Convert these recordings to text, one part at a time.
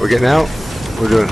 We're getting out? We're doing.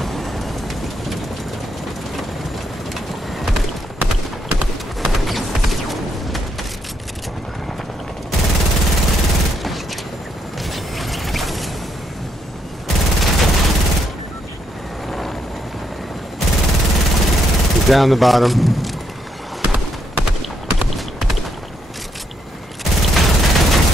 Down the bottom.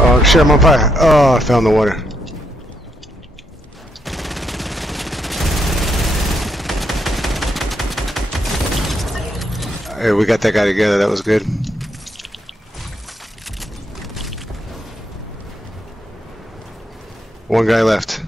Oh shit, I'm on fire. Oh, I found the water. Hey, we got that guy together. That was good. One guy left.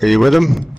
Are you with him?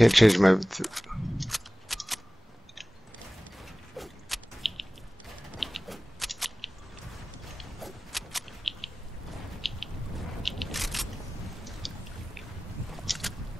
Can't change my.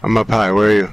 I'm up high. Where are you?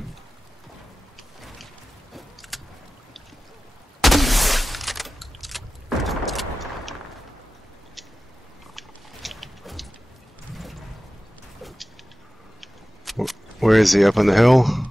Where is he? Up on the hill?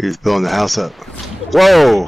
He's building the house up. Whoa!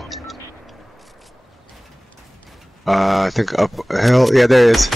Uh, I think up a hill. Yeah, there he is.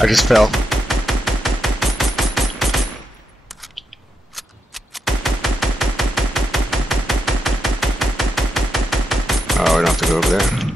I just fell. Oh, we don't have to go over there.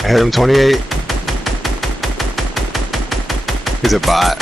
I hit him 28. He's a bot.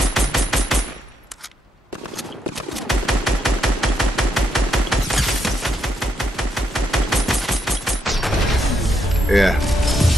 Yeah.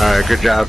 Alright, good job.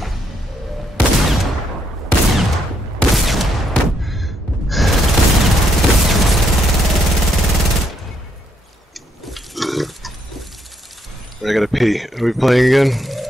I gotta pee. Are we playing again?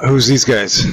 Who's these guys?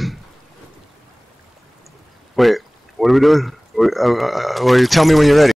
Wait, what are we doing? Wait, uh, uh, uh, well, tell me when you're ready.